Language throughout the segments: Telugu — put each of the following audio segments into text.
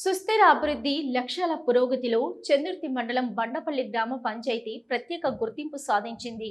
సుస్థిర అభివృద్ధి లక్ష్యాల పురోగతిలో చందుర్తి మండలం బండపల్లి గ్రామ పంచాయతీ ప్రత్యేక గుర్తింపు సాధించింది.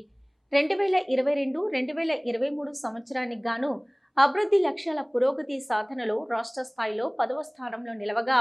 రెండు వేల ఇరవై రెండు రెండు వేల ఇరవై మూడు సంవత్సరానికి గాను అభివృద్ధి లక్ష్యాల పురోగతి సాధనలో రాష్ట్ర స్థాయిలో పదవ స్థానంలో నిలవగా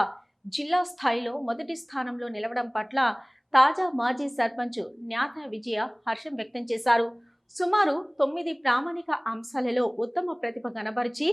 జిల్లా స్థాయిలో మొదటి స్థానంలో నిలవడం పట్ల తాజా మాజీ సర్పంచ్ న్యాత విజయ హర్షం వ్యక్తం చేశారు. సుమారు తొమ్మిది ప్రామాణిక అంశాలలో ఉత్తమ ప్రతిభ కనబరిచి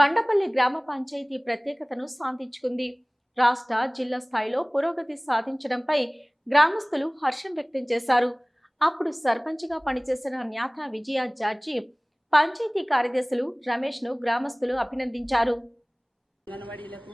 బండపల్లి గ్రామ పంచాయతీ ప్రత్యేకతను సాధించుకుంది. రాష్ట్ర జిల్లా స్థాయిలో పురోగతి సాధించడంపై గ్రామస్తులు హర్షం వ్యక్తం చేశారు. అప్పుడు సర్పంచ్గా పనిచేసిన న్యాత విజయ జార్జి పంచాయతీ కార్యదర్శులు రమేష్ను గ్రామస్తులు అభినందించారు. అంగన్వాడీలకు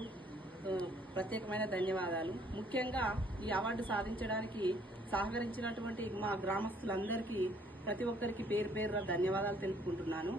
ప్రత్యేకమైన ధన్యవాదాలు. ముఖ్యంగా ఈ అవార్డు సాధించడానికి సహకరించినటువంటి మా గ్రామస్తులందరికీ ప్రతి ఒక్కరికి పేరు పేరున ధన్యవాదాలు తెలుపుకుంటున్నాను.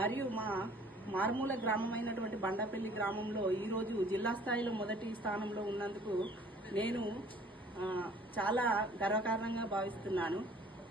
మరియు మా మారుమూల గ్రామమైనటువంటి బండాపల్లి బండపల్లి గ్రామంలో ఈరోజు జిల్లా స్థాయిలో మొదటి స్థానంలో ఉన్నందుకు నేను చాలా గర్వకారణంగా భావిస్తున్నాను.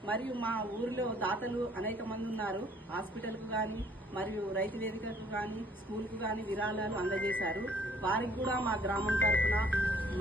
మరియు మా ఊరిలో దాతలు అనేక మంది ఉన్నారు. హాస్పిటల్కు కానీ మరియు రైతు వేదికకు కానీ స్కూల్కు కానీ విరాళాలు అందజేశారు. వారికి కూడా మా గ్రామం తరఫున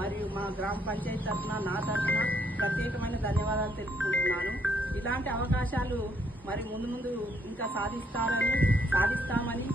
మరియు మా గ్రామ పంచాయతీ తరఫున నా తరఫున ప్రత్యేకమైన ధన్యవాదాలు తెలుపుకుంటున్నాను. ఇలాంటి అవకాశాలు మరి ముందు ముందు ఇంకా సాధిస్తారని సాధిస్తామని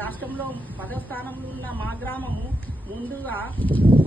రాష్ట్రంలో పదో స్థానంలో ఉన్న మా గ్రామము ముందుగా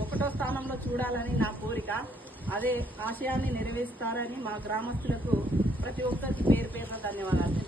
ఒకటో స్థానంలో చూడాలని నా కోరిక. అదే ఆశయాన్ని నెరవేరుస్తారని మా గ్రామస్తులకు ప్రతి ఒక్కరికి పేరు పేరున ధన్యవాదాలు.